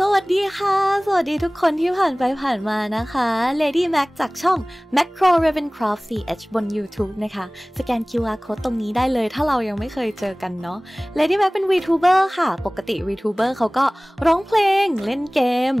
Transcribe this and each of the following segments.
สวัสดีค่ะ สวัสดีทุกคนที่ผ่านไปผ่านมานะคะ Lady Mac จากช่อง Macro Ravencroft CH บน YouTube นะคะ สแกน QR code ตรงนี้ได้เลยถ้าเรายังไม่เคยเจอกันเนาะ Lady Mac เป็น VTuber ค่ะ ปกติ VTuber เขาก็ร้องเพลง เล่นเกม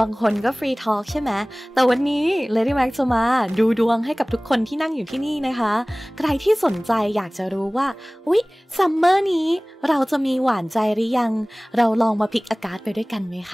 บางคนก็ Free Talk ใช่ไหม แต่วันนี้ Lady Mac จะมาดูดวงให้กับทุกคนที่นั่งอยู่ที่นี่นะคะ ใครที่สนใจอยากจะรู้ว่า อุ๊ย ซัมเมอร์นี้เราจะมีหวานใจหรือยัง เราลองมาพิกอากาศไปด้วยกันไหมคะ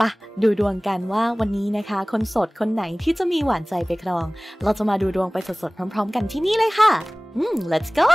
ปะดูดวงกันว่าวันนี้นะคะ คนโสดคนไหนที่จะมีหวานใจไปครอง เราจะมาดูดวงไปสดๆพร้อม ๆ กันที่นี่เลยค่ะ อืม let's go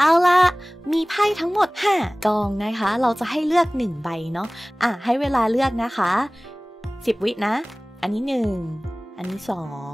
เอาละมีไพ่ทั้งหมด 5 กองนะคะ เราจะให้เลือก 1 ใบเนาะ อะ ให้เวลาเลือกนะคะ 10 วินะ อันนี้ 1 อันนี้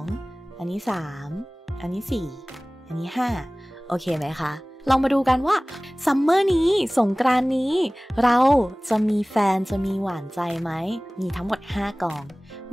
2 อันนี้ 3 อันนี้ 4 อันนี้ 5 โอเคไหมคะ ลองมาดูกันว่าซัมเมอร์นี้สงกรานต์นี้ เราจะมีแฟนจะมีหวานใจไหม มีทั้งหมด 5 กอง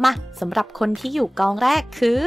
มาสำหรับคนที่อยู่กองแรกคือ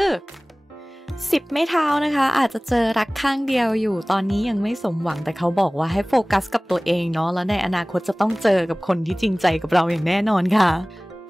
สิบไม้เท้านะคะ อาจจะเจอรักข้างเดียวอยู่ตอนนี้ยังไม่สมหวังแต่เขาบอกว่าให้โฟกัสกับตัวเองเนาะแล้วในอนาคตจะต้องเจอกับคนที่จริงใจกับเราอย่างแน่นอนค่ะ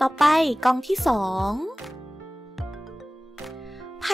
ต่อไปกองที่สอง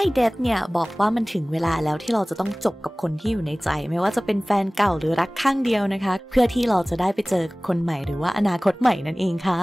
ไพ่เดธเนี่ยบอกว่ามันถึงเวลาแล้วที่เราจะต้องจบกับคนที่อยู่ในใจ ไม่ว่าจะเป็นแฟนเก่าหรือรักข้างเดียวนะคะ เพื่อที่เราจะได้ไปเจอคนใหม่หรือว่าอนาคตใหม่นั่นเองค่ะ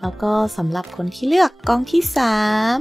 แล้วก็สำหรับคนที่เลือกกองที่สาม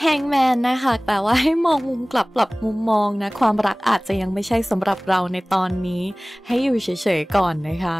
แฮงแมนนะคะแต่ว่าให้มองมุมกลับปรับมุมมองนะ ความรักอาจจะยังไม่ใช่สำหรับเราในตอนนี้ ให้อยู่เฉยๆก่อนนะคะ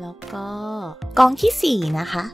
แล้วก็กองที่ 4 นะคะ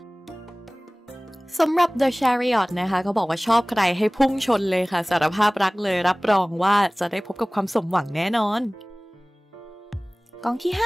สำหรับ The Chariot นะคะเขาบอกว่าชอบใครให้พุ่งชนเลยค่ะสารภาพรักเลยรับรองว่าจะได้พบกับความสมหวังแน่นอน กองที่ 5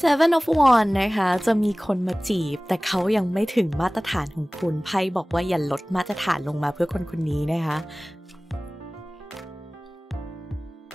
Seven of Wands นะคะ จะมีคนมาจีบ แต่เขายังไม่ถึงมาตรฐานของคุณไพ่บอกว่าอย่าลดมาตรฐานลงมาเพื่อคนคนนี้นะคะ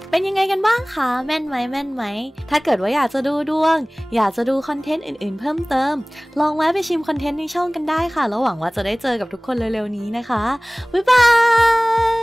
เป็นยังไงกันบ้างคะ แม่นไหมแม่นไหม ถ้าเกิดว่าอยากจะดูดวง อยากจะดูคอนเทนต์อื่นๆ เพิ่มเติม ลองแวะไปชิมคอนเทนต์ในช่องกันได้ค่ะ แล้วหวังว่าจะได้เจอกับทุกคนเร็วๆนี้นะคะ บ๊ายบา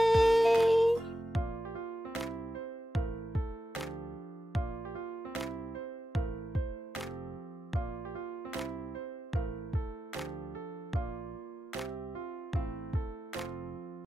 ย